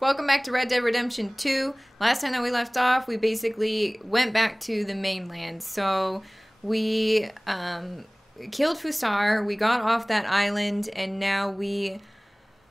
Welcome back to Red Dead Redemption 2. Last time that we left off, we basically went back to the mainland. So we um, killed Fussar, we got off that island, and now we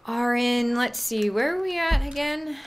are in, let's see, where are we at again?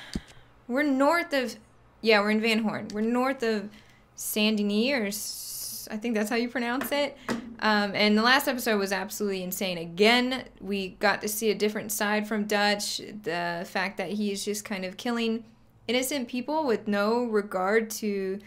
We're north of, yeah, we're in Van Horn. We're north of Saint Denis, I think that's how you pronounce it. Um, and the last episode was absolutely insane. Again, we got to see a different side from Dutch. The fact that he's just kind of killing innocent people with no regard to,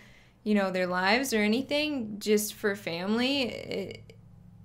you know, their lives or anything, just for family. It,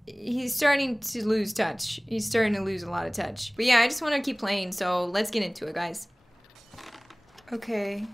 he's starting to lose touch. He's starting to lose a lot of touch. But yeah, I just want to keep playing, so let's get into it, guys. Okay.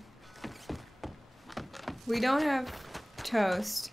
We don't have toast.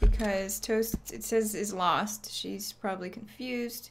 Because toast, it says, is lost. She's probably confused.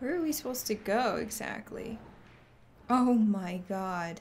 Where are we supposed to go exactly? Oh my god.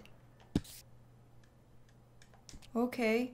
Okay.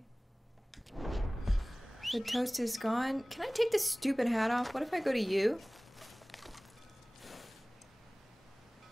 The toast is gone. Can I take this stupid hat off? What if I go to you?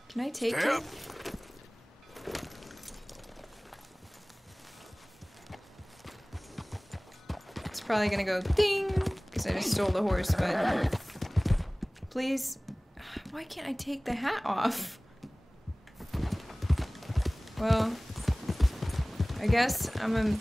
Can I take Stay it? up. Probably gonna go ding because I just stole the horse, but please. Why can't I take the hat off? Well, I guess I'm gonna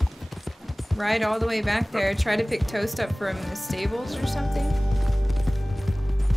ride all the way back there, try to pick Toast up from the stables or something.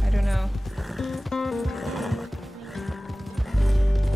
I don't know.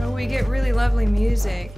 Oh, we get really lovely music.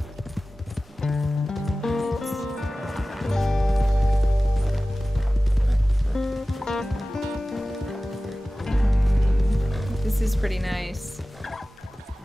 Is pretty nice.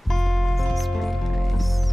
Pretty nice.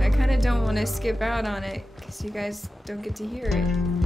I kind of don't want to skip out on it because you guys don't get to hear it.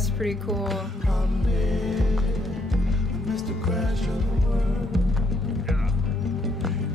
That's pretty cool. amid a misty crash of the world.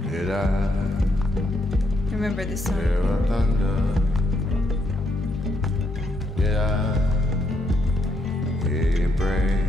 Did I I remember this song. hear a thunder? Did I hear you break?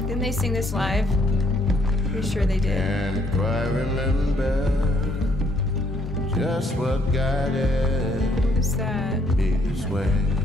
Didn't they sing this live? Pretty sure they did. Can't quite remember just what guided Who's that? me this way.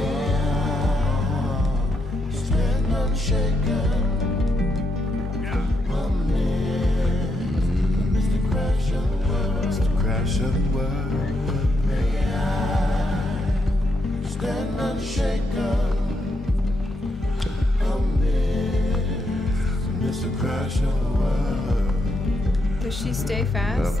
Does she stay fast?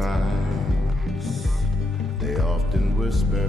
they often whisper.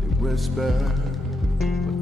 They whisper,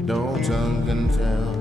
no tongue can tell.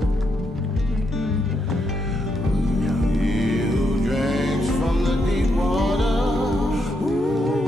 You drinks from the deep water.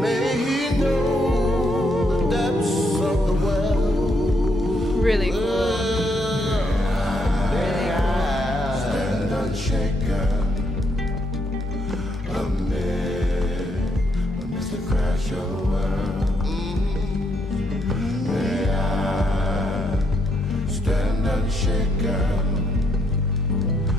May he know the depths of the well. Really cool. Really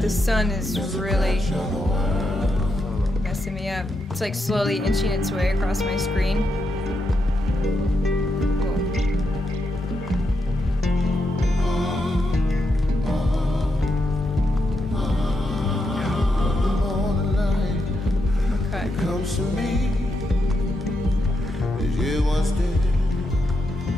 The sun is really messing me up. It's like slowly inching its way across my screen.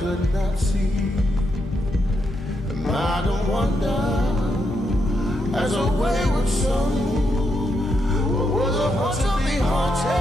Could not see. And I don't wonder, as a wayward hunter be haunted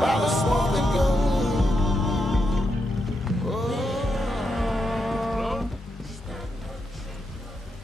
by the.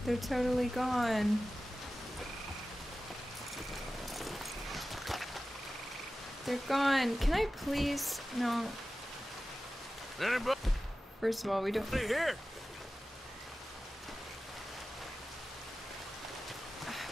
They're totally gone. They're gone. Can I please? No. Anybody First of all, we don't. here?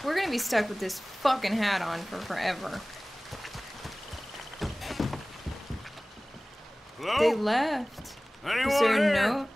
We're gonna be stuck with this fucking hat on for forever. Hello? They left. Anyone Is there here? a note?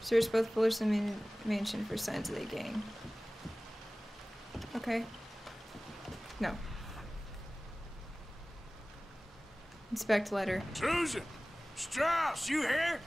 Search both Fullerton man- Mansion for signs of the gang. Okay. No. Inspect letter. Susan! Strauss, you here?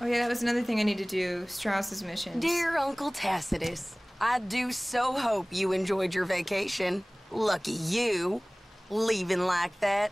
Oh yeah, that was another thing I need to do. Strauss's mission. Dear Uncle Tacitus, I do so hope you enjoyed your vacation. Lucky you, leaving like that.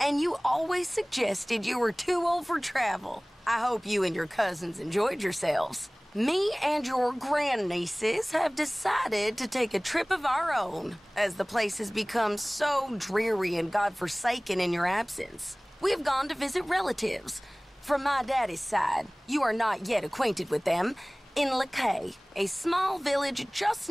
And you always suggested you were too old for travel. I hope you and your cousins enjoyed yourselves. Me and your grandnieces have decided to take a trip of our own, as the place has become so dreary and godforsaken in your absence. We have gone to visit relatives. From my daddy's side, you are not yet acquainted with them, in Lagras, a small village just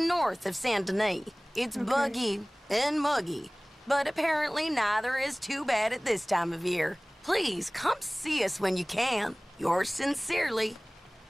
north of Saint Denis. It's buggy and muggy, but apparently neither is too bad at this time of year. Please come see us when you can. Yours sincerely,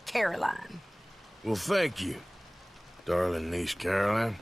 Caroline. Well, thank you, darling niece Caroline.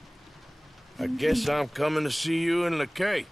I guess mm-hmm. I'm coming to see you in Lagras.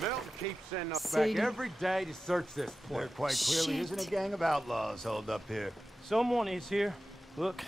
Milton keeps sending us Sadie. back every day to search this place. There quite clearly Shit. isn't a gang of outlaws holed up here. Someone is here. Look.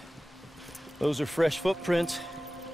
Those are fresh footprints.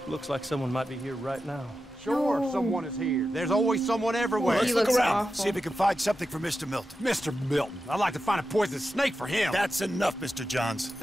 Looks like someone might be here right now. Sure, No. someone is here. There's always someone everywhere. He Let's look around, awful. see if we can find something for Mr. Milton. Mr. Milton. I'd like to find a poisonous snake for him. That's enough, Mr. Johns.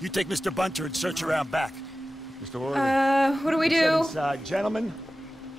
You take Mr. Bunter and search around back. Mr. Orley. Uh, what do we do? inside, gentlemen.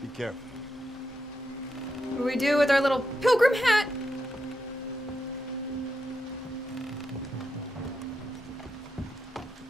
Be careful. What do we do with our little pilgrim hat?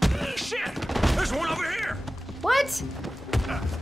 Ah, shit! There's one over here! What?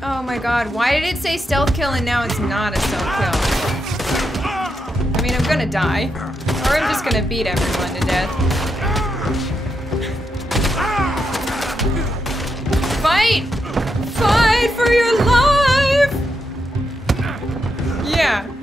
Oh my god, why did it say stealth kill and now it's not a stealth kill? Ah! I mean, I'm gonna die. Or I'm just gonna beat everyone to death.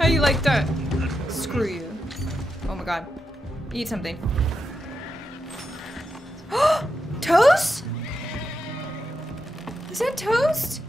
How you like that? Screw you. Oh my god. Eat something. Toast? Is that toast?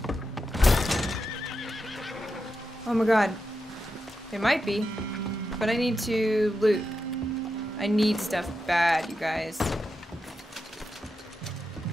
Oh my god. It might be. But I need to loot. I need stuff bad, you guys.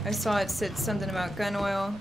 I saw it said something about gun oil.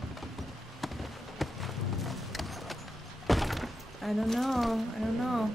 I don't know. I don't know.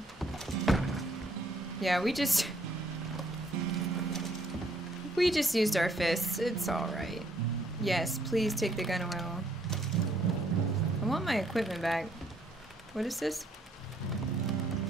Yeah, we just... We just used our fists. It's alright. Yes, please take the gun away. I want my equipment back. What is this?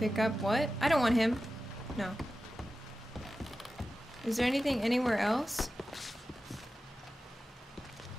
Pick up what? I don't want him. No. Is there anything anywhere else?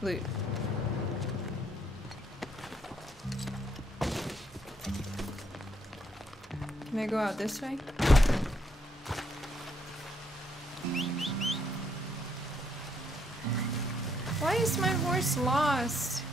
Loot. Can I go out this way? Why is my horse lost?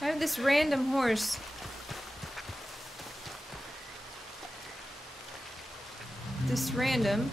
I have this random horse. This random.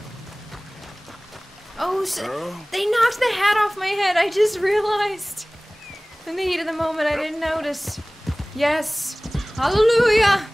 Oh, s they knocked the hat off my head. I just realized. In the heat of the moment, I didn't notice. Yes. Hallelujah.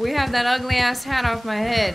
We have that ugly ass hat off my head.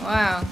Wow.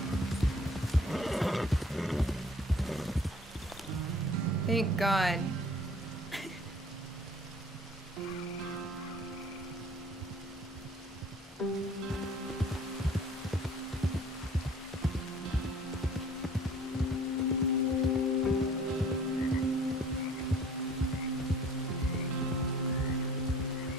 Thank God.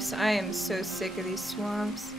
Swamps. I am so sick of these swamps.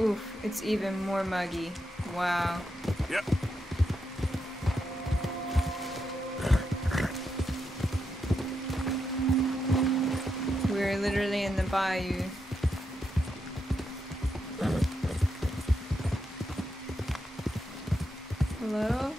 Oof, it's even more muggy. Wow. Yep. We're literally in the bayou. Hello?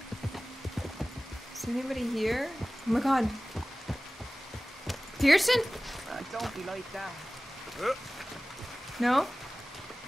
Is anybody here? Oh my god. Pearson? Uh, don't be like that. Uh. No?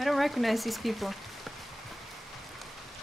I don't recognize these people.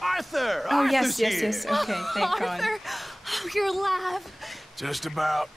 Arthur! Oh, yes, Arthur's yes, here. yes. Okay, thank God. Arthur, oh, you're alive. Just about.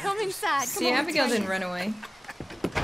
Come inside. Come See, on, Abigail let's didn't run away.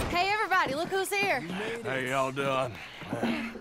Hey, everybody, look who's here. How y'all doing?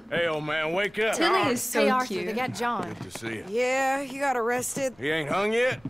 Hey, old man, wake up. Tilly is so hey, Arthur, cute. they got John. Good to see you. Yeah, he got arrested. He ain't hung yet?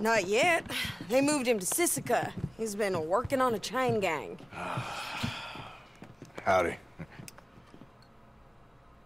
Not yet. They moved him to Sisika. He's been working on a chain gang. Howdy.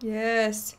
Yes.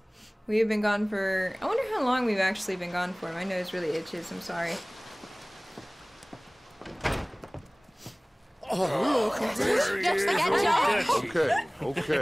We have been gone for. I wonder how long we've actually been gone for. My nose really itches. I'm sorry. Oh, there he is. They got John. Okay, okay.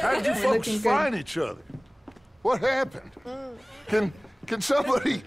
How did you We're folks looking good. find each other? What happened? Mm. Can can somebody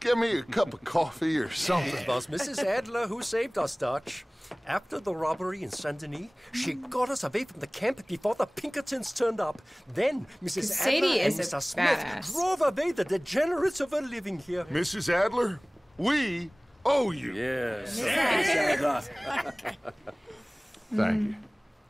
give me a cup of coffee or something? It was Mrs. Adler who saved us, Dutch. After the robbery in Saint Denis, she got us away from the camp before the Pinkertons turned up. Then Mrs. 'Cause Adler and Mr. Smith badass. drove away the degenerates of were living here. Mrs. Adler, we owe you. Yes. Thank you. Mm.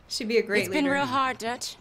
She'd be a great It's been real hard, Dutch.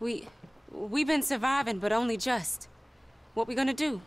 We we've been surviving, but only just. What we gonna do?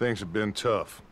Things have been tough.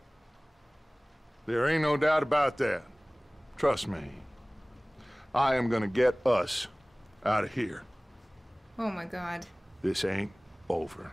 There ain't no doubt about that. Trust me. I am gonna get us out of here. Oh my god. This ain't over.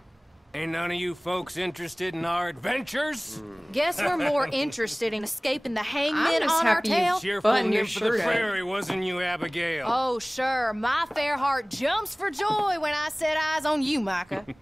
Ain't none of you folks interested in our adventures? Guess we're more interested in escaping the I'm hangmen just on our happy you tail. Cheerful Button your nymph for the prairie, wasn't you, Abigail? Oh, sure. My fair heart jumps for joy when I set eyes on you, Micah.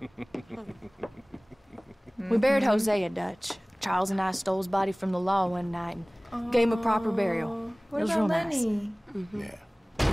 we buried mm-hmm. Hosea, Dutch. Charles and I stole his body from the law one night and gave him a proper burial. Oh, what it was about real nice. Lenny? Mm-hmm. Yeah.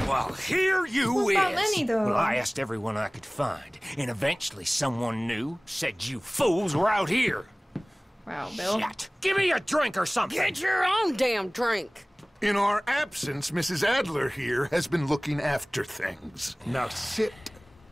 Well, here you What is. about Lenny, though? Well, I asked everyone I could find, and eventually someone knew said you fools were out here. Wow, Bill. Shit. Give me a drink or something. Get your own damn drink. In our absence, Mrs. Adler here has been looking after things. Now sit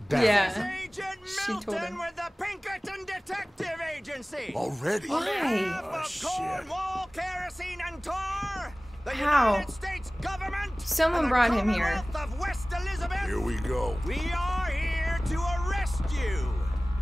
down. Yeah. Agent She told him. with the Pinkerton Detective Agency. Already? Why? Of oh, shit. Cornwall, kerosene, and tar. The How? United States government. Someone brought him here. Of West Elizabeth. Here we go. We are here to arrest you.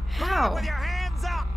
How? With your hands up.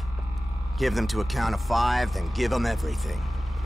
Give them to a count of five, then give them everything.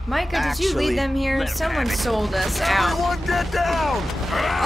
Micah, did you Actually, lead them here? Someone sold us out. Everyone get down!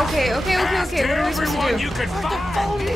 Okay, okay, okay, okay. What are we supposed to do? You could find.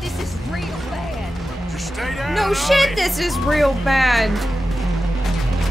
This is real bad. Just stay down. No shit, right? this is real bad.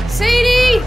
Sadie!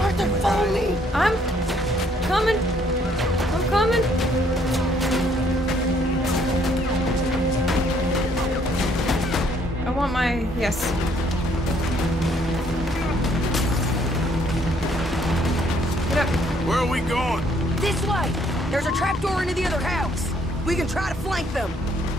Arthur, follow me. I'm coming. I'm coming. I want my yes. Get up. Where are we going? This way. There's a trapdoor into the other house. We can try to flank them.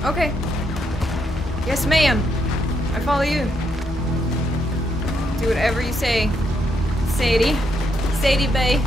Okay. Yes, ma'am. I follow you. Do whatever you say. Sadie. Sadie Bay.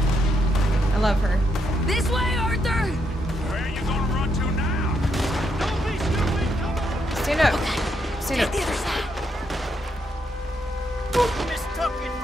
I love her. This way, Arthur. Where are you gonna run to now? Don't be stupid. Come on. Stand up. Okay. Stand up. The other side. Mistook it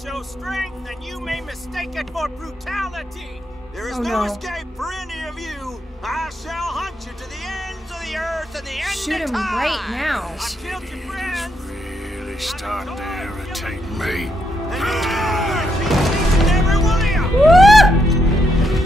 show strength, and you may mistake it for brutality. There is oh, no, no, escape for any of you. I shall hunt you to the ends of the earth and the end Shoot him time. right now. I killed your friends. really starting to irritate me.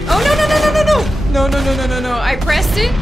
Oh no no no no no! No no no no no no! I pressed it.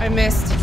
I missed.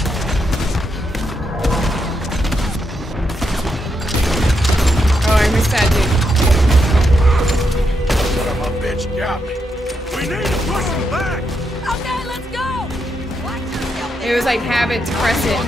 Like habit to press it.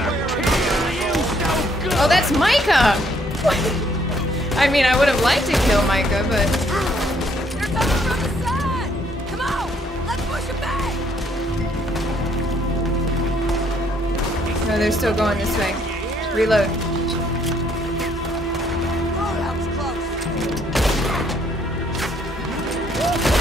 Oh, that's Micah. I mean, I would have liked to kill Micah, but no, they're still going this way. Reload.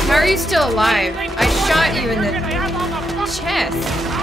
How are you still alive? I shot you in the chest.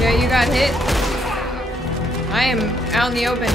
Yeah, you got hit. I am out in the open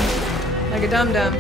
like a dum dum.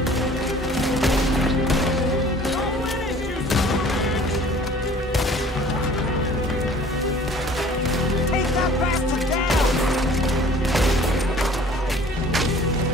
Take that bastard down.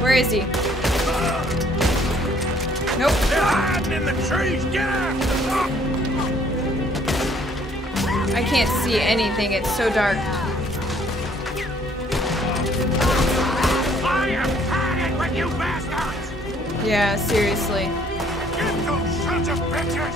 Where is he? Nope. They're hiding in the trees. Get after I can't see anything. It's so dark. Yeah, seriously. Get those sons of bitches!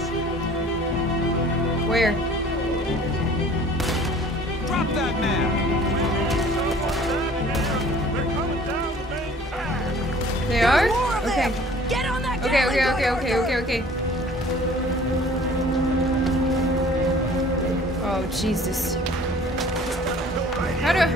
Where? Drop that man. They are? Okay. Get on that okay, okay, okay, okay, okay, okay. Oh, Jesus. How do I...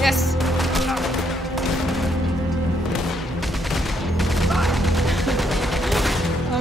Yes.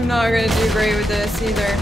I'm not gonna do great with this either.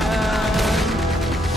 Uh,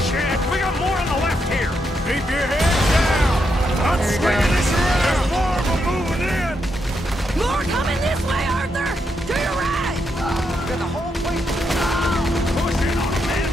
Shit, we got more on the left here. Keep your head down. I'm There we go. swinging this around. There's more of them moving in. More coming this way, Arthur. To your right. Get the whole place. Push in on them, man.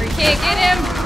We can't get him.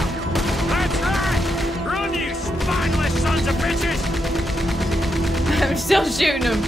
Still shooting him.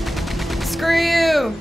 Screw you.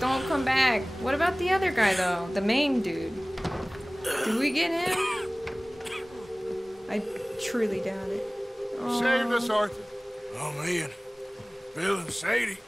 Don't come back. What about the other guy though? The main dude. Did we get him? I truly doubt it. Oh. Saved us, Arthur. Oh, me and Bill and Sadie.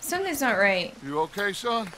Something's not right. You okay, son?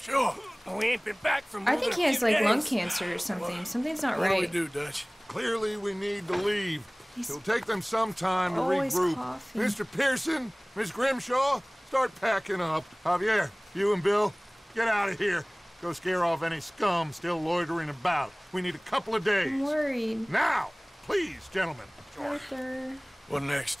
Sure. We ain't been back from. I think he has like lung cancer or something. Something's not What do we do, Dutch? Clearly, we need to leave. He's It'll take them some time to always regroup. coughing. Mr. Pearson, Miss Grimshaw, start packing up. Javier, you and Bill, get out of here. Go scare off any scum still loitering about. We need a couple of days. I'm worried. Now, please, gentlemen. Arthur. What next,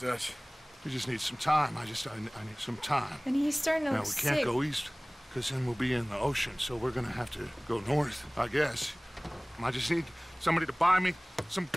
Dutch? We just need some time. I just, I, I need some time. And he's starting to Now, look we can't sick. go east, because then we'll be in the ocean, so we're gonna have to go north, I guess. I just need somebody to buy me some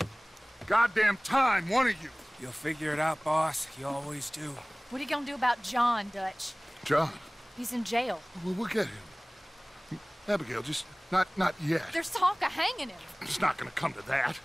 goddamn time, one of you. You'll figure it out, boss. You always do. What are you gonna do about John, Dutch? John, He's in jail. we'll, we'll get him. Abigail, just not, not yet. There's talk of hanging him. It's not gonna come to that.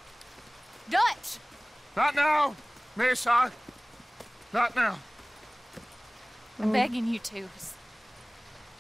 Dutch! Not now, Mesa. Not now. I'm begging you to.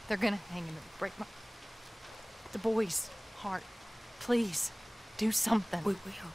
They're gonna hang him and break my... The boy's heart. Please, do something. We will.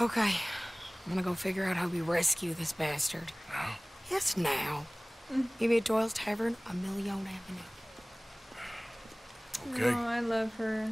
Okay. I'm gonna go figure out how we rescue this bastard. Now? Yes, now. Mm. Maybe at Doyle's Tavern, a Million Avenue. Okay. Oh, I love her.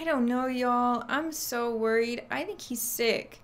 I don't know, y'all. I'm so worried. I think he's sick.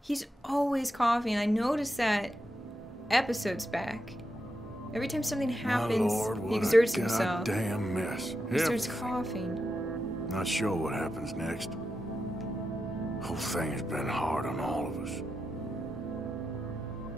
He's always coughing. I noticed that episodes back. Every time something happens, Lord, he exerts a himself. goddamn mess. He starts Everything. coughing. Not sure what happens next. Whole thing has been hard on all of us.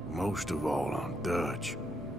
Most of all on Dutch,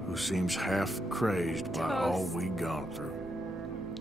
who seems half crazed by all we've gone through.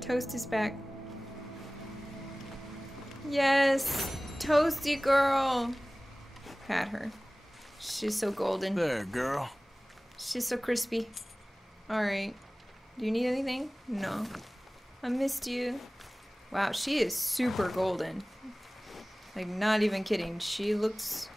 Toast is back. Yes. Toasty girl. Pat her. She's so golden. There, girl. She's so crispy. Alright. Do you need anything? No. I missed you. Wow, she is super golden. Like, not even kidding. She looks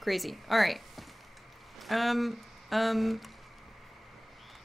crazy. Alright. Um, um.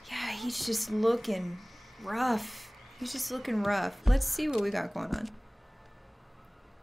Yeah, he's just looking rough. He's just looking rough. Let's see what we got going on.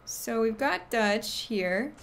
So we've got Dutch here.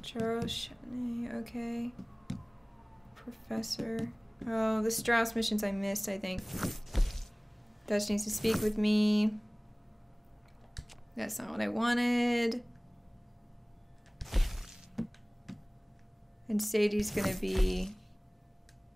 Charles Chutney, okay. Professor. Oh, the Strauss missions I missed, I think. Dutch needs to speak with me. That's not what I wanted. And Sadie's gonna be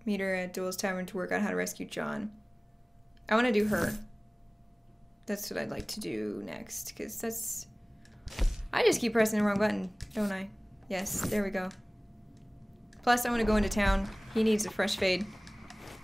meet her at Doyle's Tavern to work out how to rescue John. I want to do her. That's what I'd like to do next, because that's... I just keep pressing the wrong button, don't I? Yes, there we go. Plus, I want to go into town. He needs a fresh fade.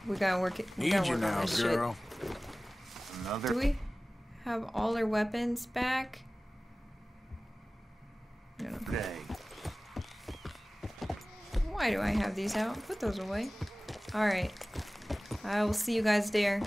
We gotta work it. We Need gotta you work on now, girl. shit. Another. Do we have all our weapons back? I don't. Why do I have these out? Put those away. Alright. I will see you guys there.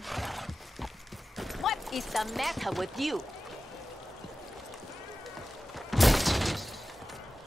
What is the matter with you?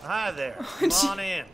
Hi there. Come on in.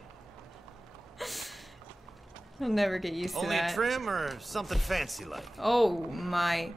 I'll never get used to Only that. a trim or something fancy like? Oh my.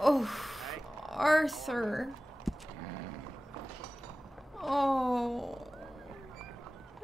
Oh, Arthur. Oh.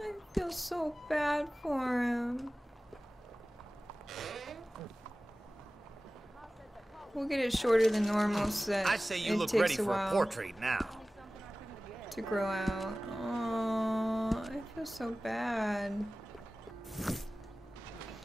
I feel so bad for him. We'll get it shorter than normal so that I say you it look takes ready a for a portrait now. to grow out. Oh, I feel so bad.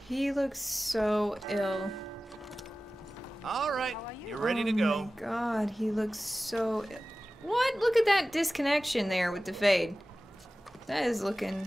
He looks so ill. All right, you're ready to oh go. my god, he looks so. ill. What? Look at that disconnection there with the fade. That is looking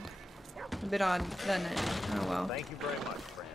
a bit odd, doesn't it? Oh well. Thank you very much, friend.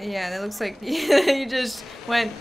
Yeah, that looks like he just went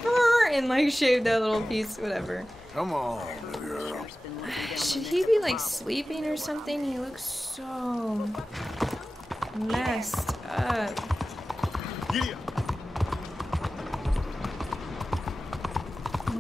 and like shaved that little piece, whatever. Come on, girl. Should he be like sleeping or something? He looks so messed up.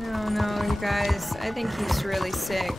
No, no, you guys. I think he's really sick.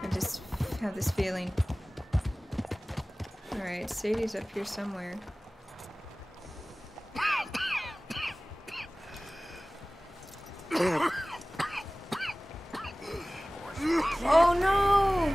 I just have this feeling. Alright, Sadie's up here somewhere. Oh no!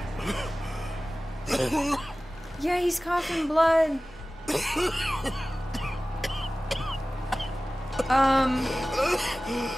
Yeah, he's coughing blood. Um.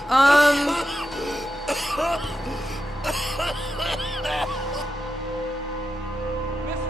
Um.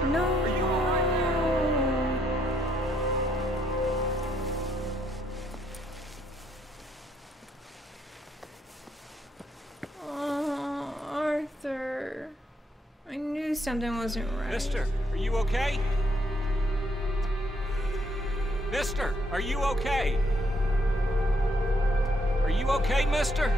No. Oh, Arthur. I knew something wasn't right. Mister, are you okay? Mister, are you okay? Are you okay, mister?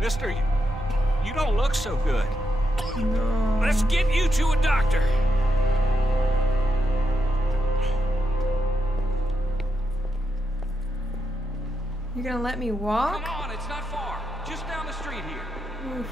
mister, you, you don't look so good. No. Let's get you to a doctor. You're gonna let me walk? Come on, it's not far. Just down the street here. Oof.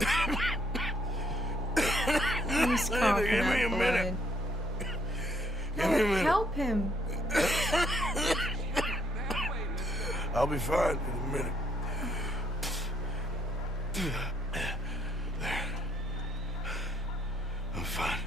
He's Give coughing me up a minute. blood. Give me a No, minute. help him. I'll be fine in a minute. There. I'm fine.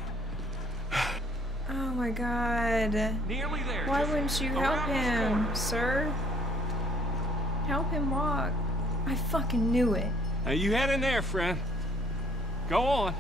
Oh my god. Nearly there. Why wouldn't you help him, sir? Help him walk. I fucking knew it. Now you head in there, friend. Go on.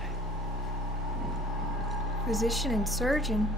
Physician and surgeon.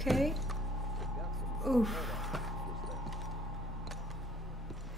Okay. Oof.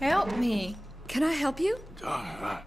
Help me. Can I help you? Doc, I,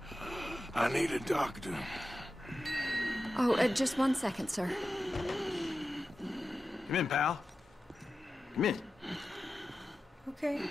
I need a doctor. Oh, uh, just one second, sir. Come in, pal. Come in. Okay.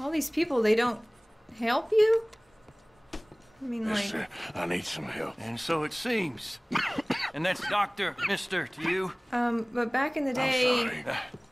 All these people, they don't help you? I mean, like, Mister, I need some help. And so it seems. And that's Doctor, Mister to you. um, but back in the day,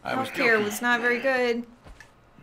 I was healthcare joking. was not very good.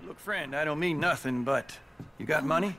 Look, friend, I don't mean nothing, but you got money?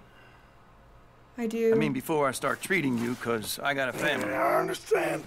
I do. I mean, before I start treating you, because I got a family. I understand.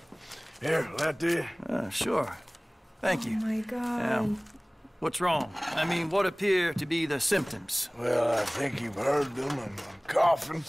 Here, that do Uh, sure. Thank you. Oh my god. Now, what's wrong? I mean, what appear to be the symptoms? Well, I think you've heard them. I'm, I'm coughing.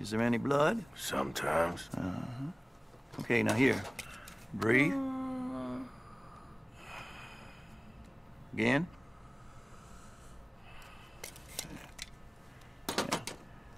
Is there any blood? Sometimes. Uh-huh. Okay, now here. Breathe. Again.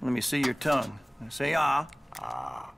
Let me see your tongue. Say ah. Ah.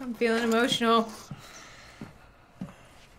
I'm feeling emotional.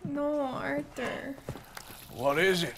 No, Arthur. What is it?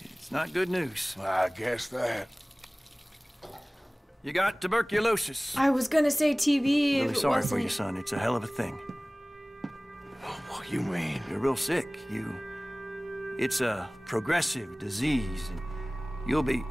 It's not good news. I guess that. You got tuberculosis. I was gonna say TB if Really it sorry wasn't. for you, son. It's a hell of a thing. Oh, what you mean? You're real sick. You. It's a progressive disease, and you'll be.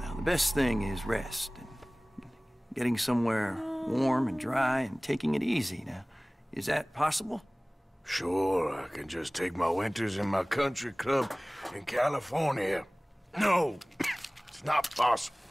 Now, the best thing is rest and getting somewhere warm and dry and taking it easy. Now, is that possible? Sure, I can just take my winters in my country club in California. No, it's not possible.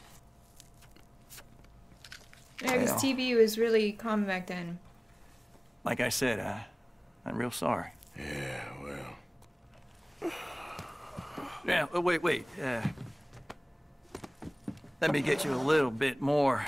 Yeah, because TB was really common back then. Like I said, I, I'm real sorry. Yeah, well. Yeah, oh, wait, wait. Uh, let me get you a little bit more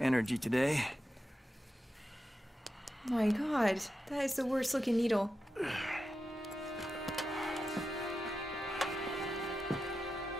energy today. My god, that is the worst looking needle.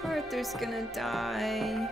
Arthur's gonna die.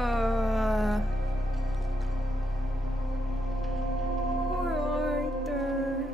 Uh, poor Arthur.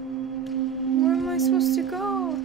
Where am I supposed to go?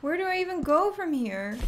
Where do I even go from here?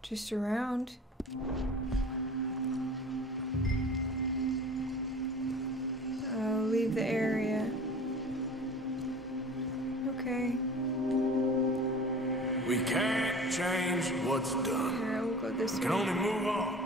Just around. Oh, leave the area. Okay. We can't change what's done. Here, I will go this We way. can only move on.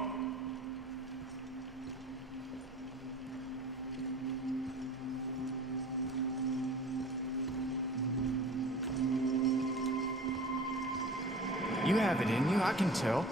You have it in you, I can tell.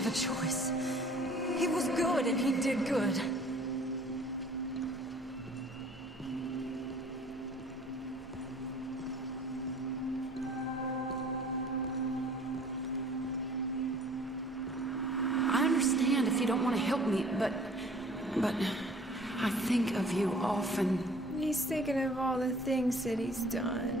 He's done.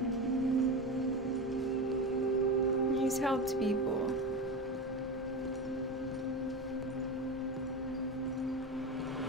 He's helped people.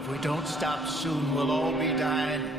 If we don't stop soon, we'll all be dying.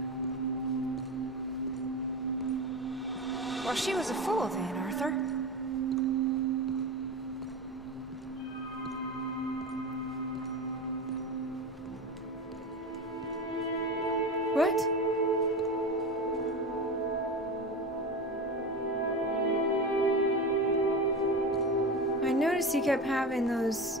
Kept having those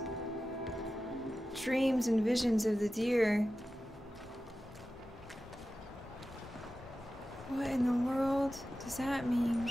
dreams and visions of the deer. What in the world does that mean?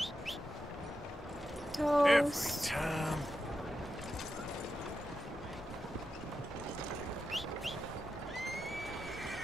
Toast. Every time.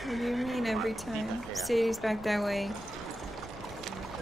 What do you mean every time? Sadie's back that way.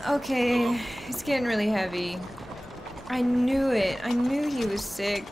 Okay, it's getting really heavy. I knew it. I knew he was sick.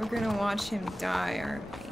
We're gonna watch him die, aren't we?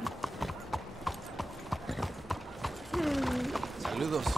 Hmm. Saludos.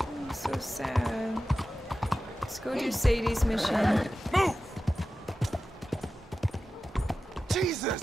I'm so sad. Let's go do Sadie's mission. Move! Jesus!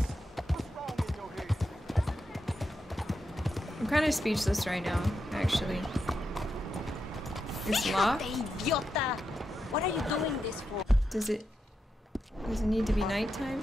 I'm kind of speechless right now, actually. It's locked? What are you doing this for? Does it... Does it need to be nighttime?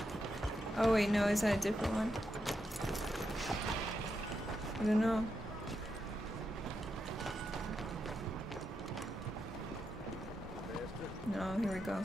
Oh wait, no, is that a different one? I don't know. No, here we go.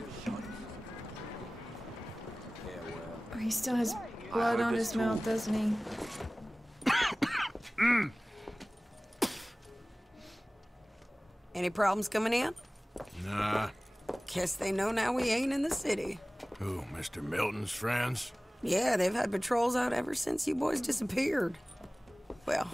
Oh, he still has blood on his mouth, doesn't he? Any problems coming in? Nah. Guess they know now we ain't in the city. Who, Mr. Milton's friends? Yeah, they've had patrols out ever since you boys disappeared. Well,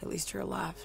at least you're alive.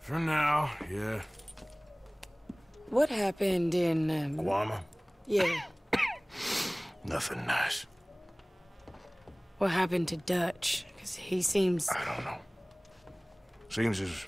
For now, yeah. What happened in, um... Guarma? Yeah. Nothing nice. What happened to Dutch? Because he seems... I don't know. Seems as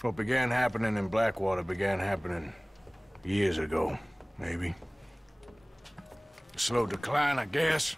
what began happening in Blackwater began happening years ago, maybe. Slow decline, I guess.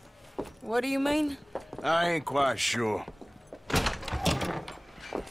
What do you mean? I ain't quite sure.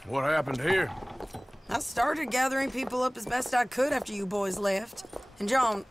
What happened here? I started gathering people up as best I could after you boys left. And John,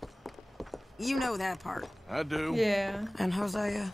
you know that part. I do. Yeah. And Hosea.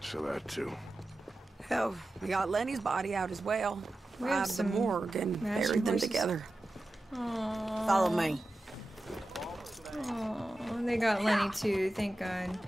So that too. Hell, we got Lenny's body out as well. We have Robbed the morgue and buried them horses. together. Aww. Follow me. Aww, they got Lenny too, thank God.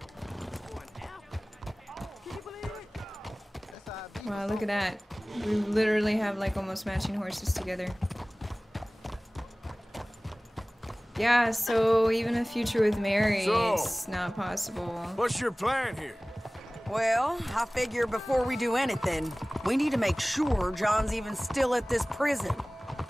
Wow, look at that. We literally have like almost matching horses together. Yeah, so even a future with Mary So- is not possible. What's your plan here? Well, I figure before we do anything, we need to make sure John's even still at this prison.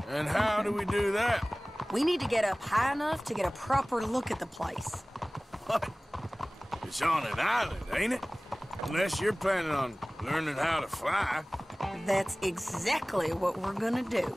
And how do we do that? We need to get up high enough to get a proper look at the place. What? It's on an island, ain't it? Unless you're planning on learning how to fly. That's exactly what we're gonna do.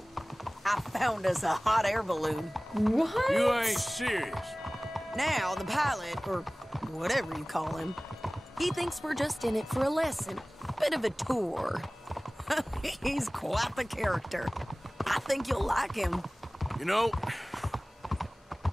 I found us a hot air balloon. What? You ain't serious. Now, the pilot, or whatever you call him, he thinks we're just in it for a lesson. Bit of a tour. He's quite the character. I think you'll like him. You know,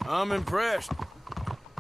I'm impressed.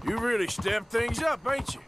You really stepped things up, ain't you?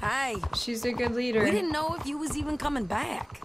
Hey. She's a good leader. We didn't know if you was even coming back.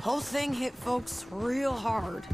Whole thing hit folks real hard.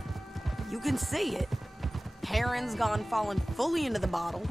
You can see it. Karen's gone falling fully into the bottle.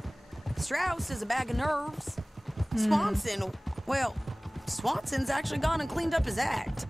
Strauss is a bag of nerves. Mm-hmm. Swanson, well, Swanson's actually gone and cleaned up his act.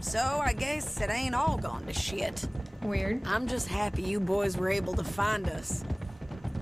So I guess it ain't all gone to shit. Weird. I'm just happy you boys were able to find us.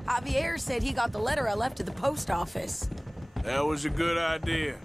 Javier said he got the letter I left at the post office. That was a good idea.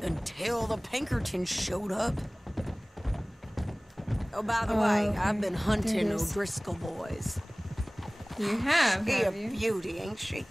Until the Pinkertons showed up. Oh, by the Oh, way, okay. I've been hunting There it is. O'Driscoll boys. You have, She a you? beauty, ain't she?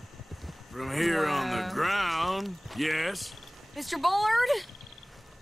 From here on the ground, yes. Mr. Bullard?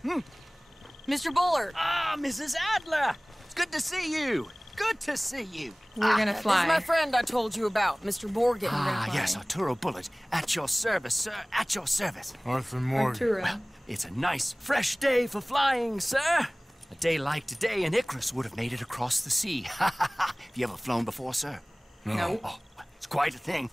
Hmm. Mr. Bullard. Ah, Mrs. Adler! It's good to see you. Good to see you. We're gonna This fly. is my friend I told you about, Mr. Morgan. Ah, yes, Arturo Bullard. At your service, sir. At your service. Arthur Morgan. Arturo. Well, it's a nice, fresh day for flying, sir. A day like today, and Icarus would have made it across the sea. Ha ha ha! Have you ever flown before, sir? No. Oh, it's quite a thing.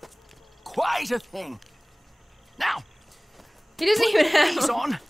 Quite a thing. Now, He doesn't even have these on.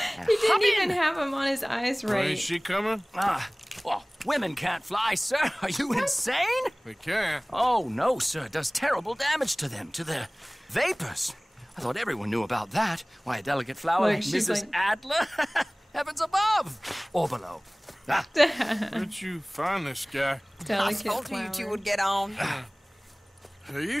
He didn't even have him on his eyes Right. right. Is she coming? Ah, well, women can't fly, sir. Are you insane? We can. Oh, no, sir. It does terrible damage to them, to their vapors. I thought everyone knew about that. Why, a delicate flower, Like, she's Mrs. like- Adler? Heavens above or below. Ah, Where'd you find this guy? I Delicate told you you two would get on. Are you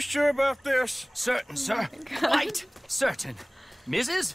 sure about this? certain, sir. God. Quite certain. Mrs.,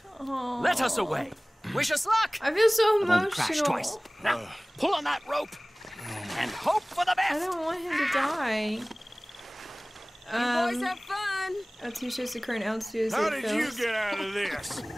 let us away. Wish us luck. I feel so I've only crashed twice. Now, pull on that rope and hope for the best. I don't want him to die. you Um, boys have fun. on. Altitude shows the current altitude as How it did you get out of this?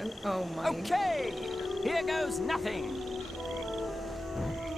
Oh, oh my. Okay, here goes nothing.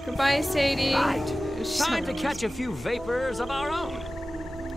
Goodbye, Sadie. Right, time to catch a few vapors of our own.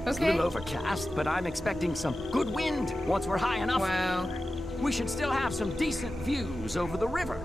It's a little overcast, but I'm expecting some good wind once we're high enough. Wow. We should still have some decent views over the river.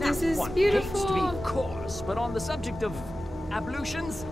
This is One beautiful. hates to be coarse, but on the subject of ablutions,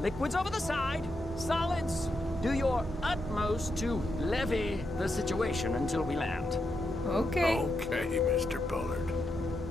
liquids over the side, solids, do your utmost to levy the situation until we land. Okay. Okay, Mr. Bullard.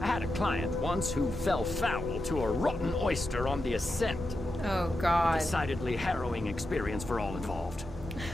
I had a client once who fell foul to a rotten oyster on the ascent. Oh A God. decidedly harrowing experience for all involved.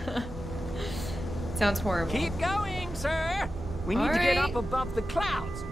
Sounds horrible. Keep going, sir. We need to get up above the clouds.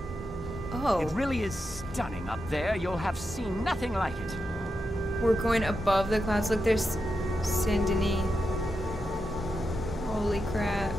Oh. It really is stunning up there. You'll have seen nothing like it. We're going above the clouds. Look, there's Saint Denis. Holy crap.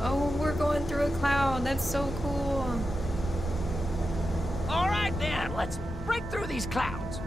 Oh, we're going through a cloud. That's so cool. All right, then. Let's break through these clouds.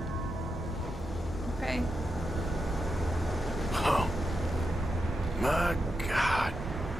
Okay. Oh. My God.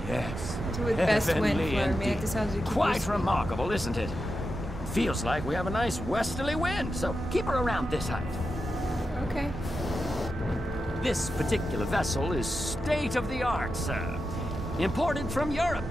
Yes. To with best wind Heavenly flow. indeed. Make this sounds Quite remarkable, isn't it? Feels like we have a nice westerly wind, so keep her around this height. Okay. This particular vessel is state of the art, sir. Imported from Europe.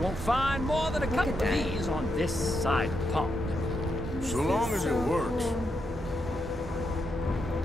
Won't find more than a couple of these on this side of the pond. So long as it works.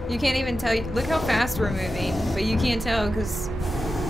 You can't even tell. Look how fast we're moving, but you can't tell because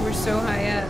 we're so high up.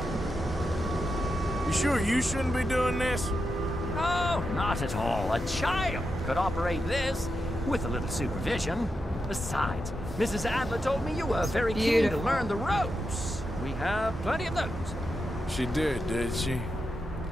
You sure you shouldn't be doing this? Oh, not at all. A child could operate this with a little supervision. Besides, Mrs. Adler told me you were very keen to learn the ropes. We have plenty of those. She did, did she?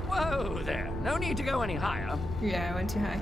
Whoa there. No need to go any higher. Yeah, I went too high.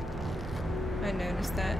I noticed that.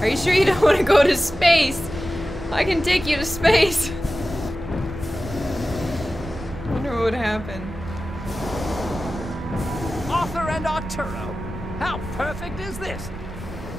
Are you sure you don't want to go to space? I can take you to space. wonder what would happen. Arthur and Arturo. How perfect is this?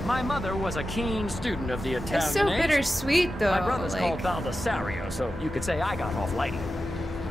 My mother was a keen student of the Italian It's so age. bittersweet, though. My brother's like, called Baldessario, so you could say I got off lightly.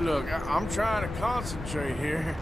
Look, I- I'm trying to concentrate here.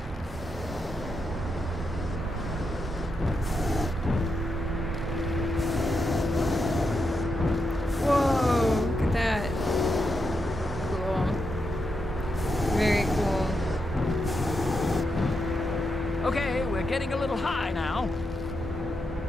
Getting a little high now.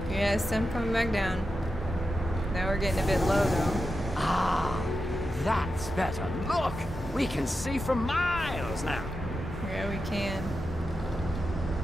Yes, I'm coming back down. Now we're getting a bit low, though. Ah, that's better. Look, we can see for miles now. Yeah, we can.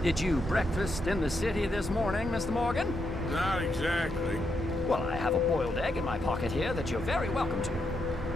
Did you breakfast in the city this morning, Mr. Morgan? Not exactly. Well, I have a boiled egg in my pocket here that you're very welcome to.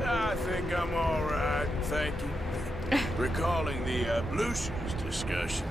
I think I'm all right, thank you. Recalling the ablutions discussion.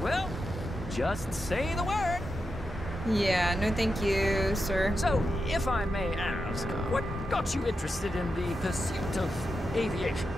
Well, just say the word. Yeah, no thank you, sir. So, if I may ask, what got you interested in the pursuit of aviation?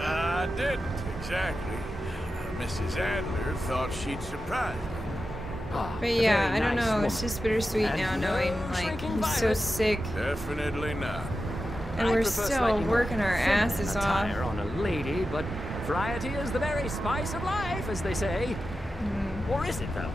I didn't exactly. Uh, Mrs. Adler thought she'd surprise me. But yeah, I don't know. It's just bittersweet And now knowing like shrinking I'm so sick Definitely not. and I we're still working our asses attire off. on a lady, but variety is the very spice of life, as they say. Or is it, though?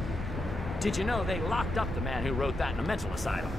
Did you know they locked up the man who wrote that in a mental asylum?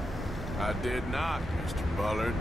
I did not, Mr. Bullard.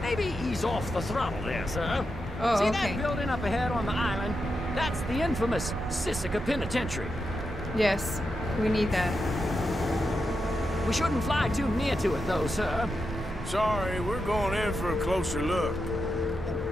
Maybe ease off the throttle there, sir. Oh, See okay. that building up ahead on the island? That's the infamous Sisika Penitentiary. Yes, we need that. We shouldn't fly too near to it, though, sir. Sorry, we're going in for a closer look.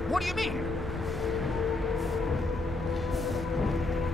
What do you mean?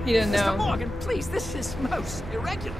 He didn't Mr. Morgan, please, this is most irregular.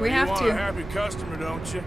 We you have want to. a happy customer, don't you?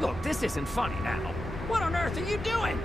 Look, this isn't funny now. What on earth are you doing?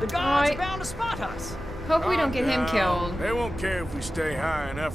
The guards I- are bound to spot us. Hope we don't get him killed. Um, they won't care if we stay high enough.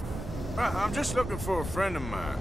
I- I'm just looking for a friend of mine.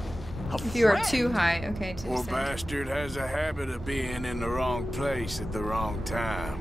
If you are too high, okay, to Poor descend. bastard has a habit of being in the wrong place at the wrong time.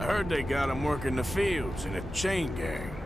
I heard they got him working the fields in a chain gang.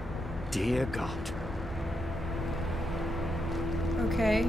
Dear God. Okay.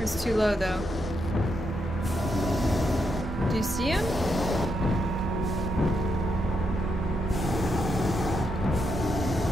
It's too low though. Do you see him?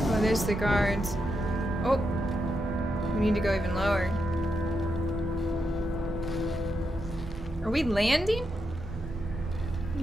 Oh, there's the guards. Oh, we need to go even lower. Are we landing?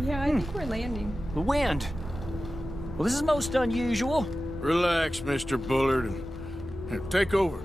Yeah, I hmm. think we're landing. The wind. Well, this is most unusual. Relax, Mr. Bullard, and, and take over.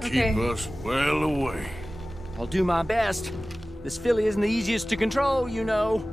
And keep us well away. I'll do my best. This filly isn't the easiest to control, you know.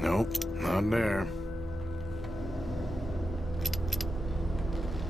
Nope, not there.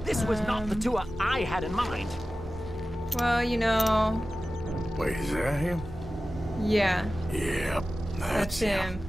This was not the um. tour I had in mind. Well, you know, Wait, is that him? yeah, Yep, that's that's, him.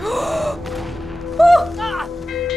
Ah!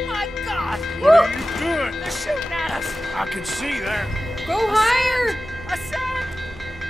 My God! What are you doing? They're shooting at us! I can see there. Go higher! Ascend!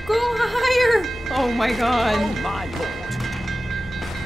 Go higher! Oh my god. Oh my lord!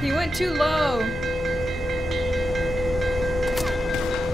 He went too low.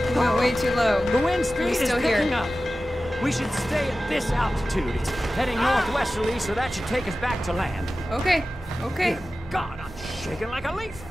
He went way too low. The wind speed He's is still picking here. up. We should stay at this altitude. It's heading northwesterly, so that should take us back to land. Okay, okay. God, I'm shaking like a leaf.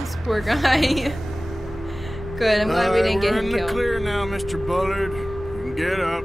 This poor guy. Good, I'm glad we didn't get him we're him in the killed. clear now, Mr. Bullard. You can get up.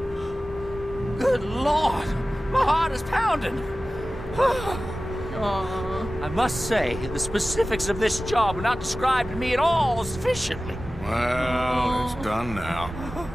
Good lord! My heart is pounding. Aww. I must say, the specifics of this job were not described to me at all sufficiently. Well, it's done now.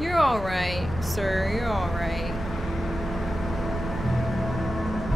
You're alright, sir. You're alright.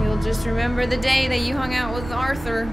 You'll just remember the day that you hung out with Arthur.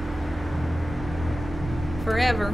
Forever.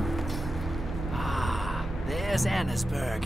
Ah, there's Annesburg.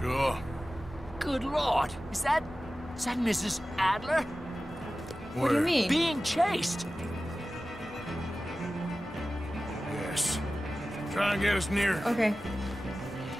Sure. Good lord, is that is that Mrs. Adler? What do you mean? Being chased. Yes. Try and get us near. Okay.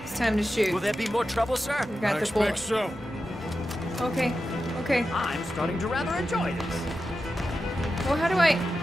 It's time to shoot. Will there be more trouble, sir? We got I the expect bullet. so. Okay. Okay. I'm starting to rather enjoy this. Well, how do I?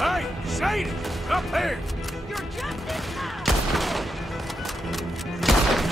Hey, Sadie! Up here! You're just in time.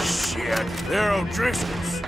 Shit, they're O'Driscolls.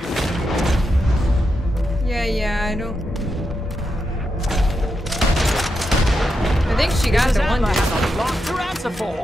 Yeah, yeah. I don't. I think she got Mrs. the one. Adler has a lot to answer for.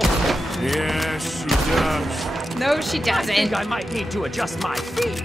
Yes, she does. No, she doesn't. I think I might need to adjust my fee.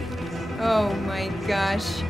Oh my gosh.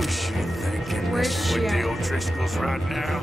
Was she thinking? Where's messing she with the at? O'Driscolls right now?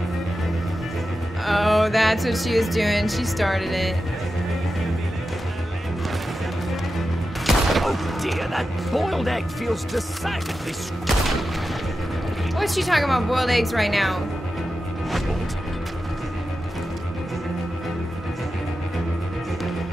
Oh, that's what she was doing. She started it. Oh dear, that boiled egg feels decidedly s- What's she talking about boiled eggs right now?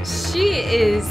She is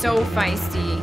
so feisty.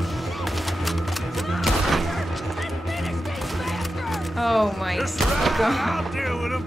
Oh my Just god. I'll deal with them.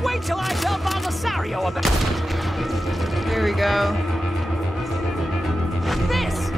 Wait till I tell Baldessario about There we go. this.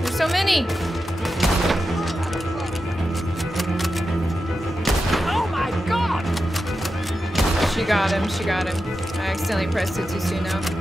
There's so many. Oh my god! She got him. She got him. I accidentally pressed it too soon. Now.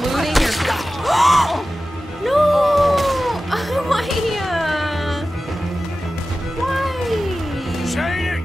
Polluting your. no! Why? Uh, why? Sadie!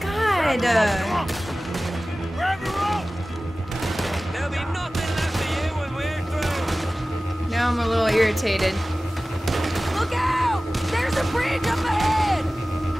God. Uh, Grab the rope! There'll be nothing left of you when we're through. now I'm a little irritated. Look out! There's a bridge up ahead!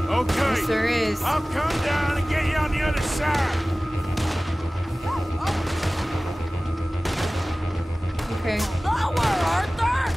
Okay. Yes, there is. I'll come down and get you on the other side. Okay. Lower, Arthur!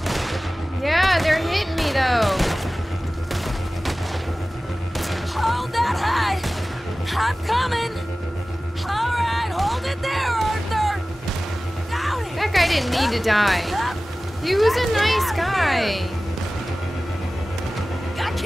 Yeah, they're hitting me though. Hold that high! I'm coming! Alright, hold it there, Arthur! It! That guy didn't need to die. He was a nice guy.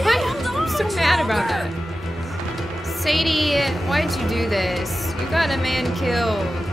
Why? I'm so mad about that. Sadie, why'd you do this? You got a man killed.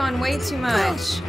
On way too much.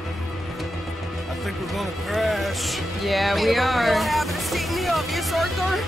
I think we're gonna crash. Yeah, we Feel the are. real habit of stating the obvious, Arthur.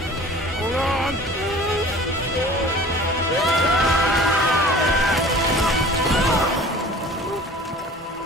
Hold on.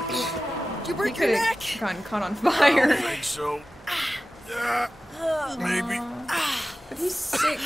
Did you We break your could neck? have gotten caught on I fire. don't think so. Ah. Yeah, maybe. But he's sick.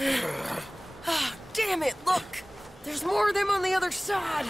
Ah, Damn it, look! There's more of them on the other side.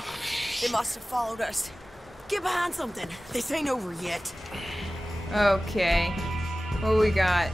They must have followed us. Get behind something. This ain't over yet. Okay. What we got?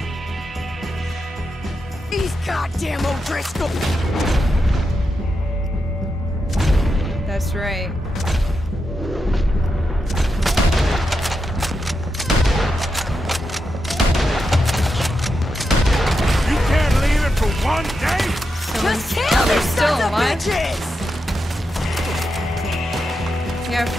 These goddamn O'Driscoll! That's right.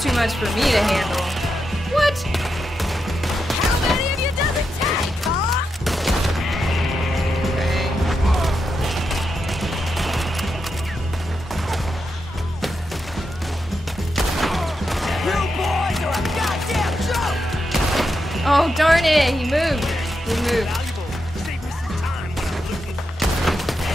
Too much for me to handle.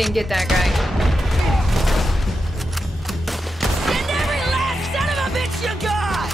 Didn't get that guy. Send every last son of a bitch you got!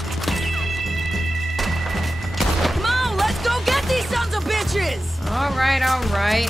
Come on, let's go get these sons of bitches! Alright, alright.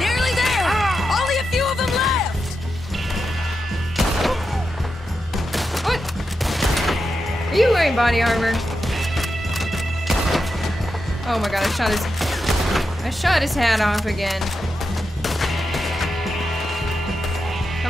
Nearly there! Only a few of them left! What? Are you wearing body armor? Oh my god, I shot his. I shot his hat off again.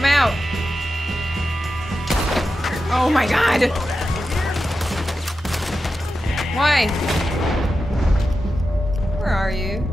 Come out! Oh my god! Why? Where are you?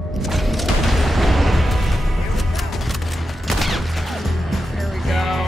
There we go.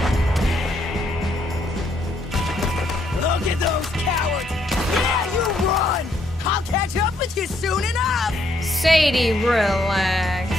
Look at those cowards! Yeah, you run! I'll catch up with you soon enough! Sadie, relax.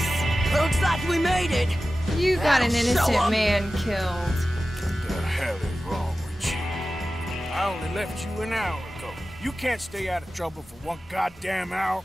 Looks like we made it! You got an That'll show innocent 'em. man killed. What The hell is wrong with you? I only left you an hour ago. You can't stay out of trouble for one goddamn hour.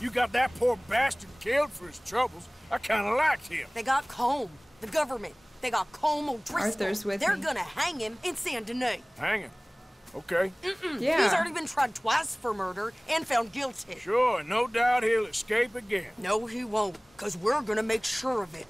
You got that poor bastard killed for his troubles. I kinda liked him. They got Colm, the government. They got Colm O'Driscoll. Arthur's with They're me. gonna hang him in Saint Denis. Hang him? Okay. Mm-mm. Yeah. He's already been tried twice for murder and found guilty. Sure, no doubt he'll escape again. No, he won't, because we're gonna make sure of it.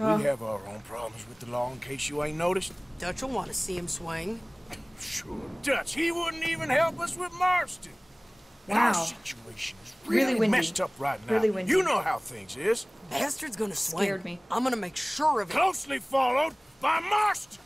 Oh. We have our own problems with the law in case you ain't noticed. Dutch will want to see him swing. Sure, Dutch, he wouldn't even help us with Marston. And our Wow. situation is Really really, windy. messed up right now. Really windy. You know how things is. Bastard's gonna swing. Scared me. I'm gonna make sure of it. Closely followed by Marston.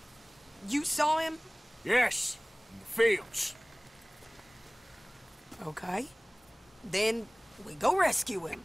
You saw him? Yes, in the fields. Okay. Then we go rescue him.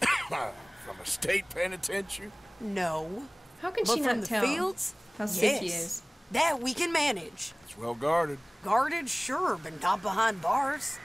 From a state penitentiary. No. How can but she from not the tell fields? how sick he is? That we can manage. It's well guarded. Guarded, sure, but not behind bars.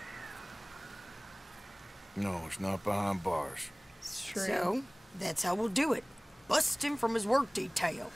No, it's not behind bars. It's true. So, that's how we'll do it. Bust him from his work detail.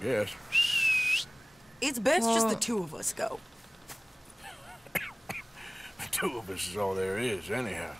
I guess. It's best just the two of us go. The two of us is all there is, anyhow.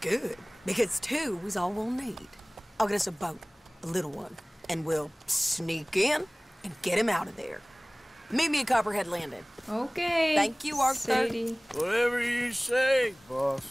Good. Because two is all we'll need. I'll get us a boat, a little one, and we'll sneak in and get him out of there. Meet me at Copperhead Landing. Okay. Thank you, Arthur. Sadie. Whatever you say, boss.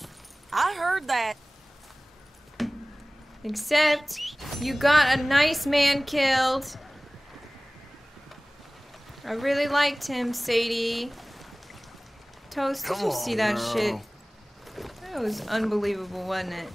I heard that. Except you got a nice man killed. I really liked him, Sadie. Toast, did Come you on see that now. shit? That was unbelievable, wasn't it?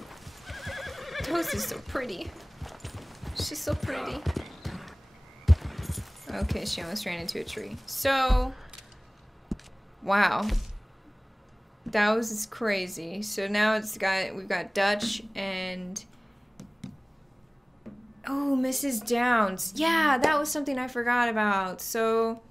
Toast is so pretty. She's so pretty. Okay, she almost ran into a tree. So, wow. That was crazy. So now it's got we've got Dutch and Oh, Mrs. Downes. Yeah, that was something I forgot about. So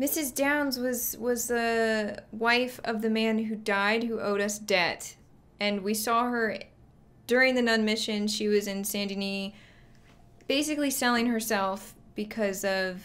Mrs. Downes was was the wife of the man who died who owed us debt. And we saw her during the nun mission. She was in Saint Denis basically selling herself because of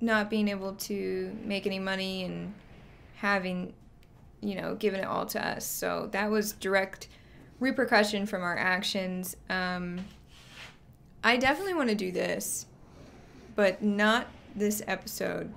not being able to make any money and having you know given it all to us. So that was direct repercussion from our actions. Um, I definitely want to do this, but not this episode.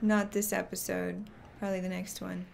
Not this episode. Probably the next one.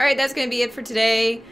All right, that's going to be it for today.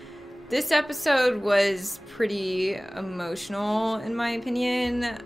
This episode was pretty emotional, in my opinion.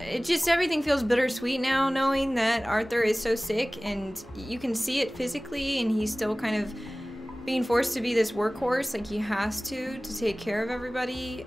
It just, everything feels bittersweet now, knowing that Arthur is so sick and you can see it physically, and he's still kind of being forced to be this workhorse. Like, he has to, to take care of everybody.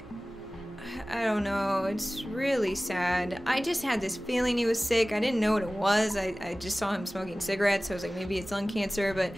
I don't know. It's really sad. I just had this feeling he was sick. I didn't know what it was. I, I just saw him smoking cigarettes, so I was like, maybe it's lung cancer, but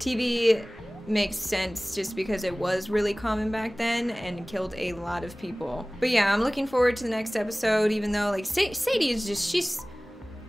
TB makes sense just because it was really common back then and killed a lot of people. But yeah, I'm looking forward to the next episode, even though, like, Sa- Sadie is just, she's,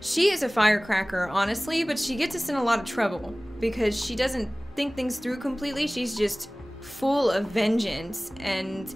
she is a firecracker, honestly, but she gets us in a lot of trouble because she doesn't think things through completely. She's just full of vengeance and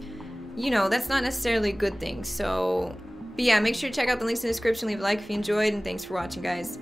you know, that's not necessarily a good thing. So, but yeah, make sure to check out the links in the description, leave a like if you enjoyed, and thanks for watching, guys.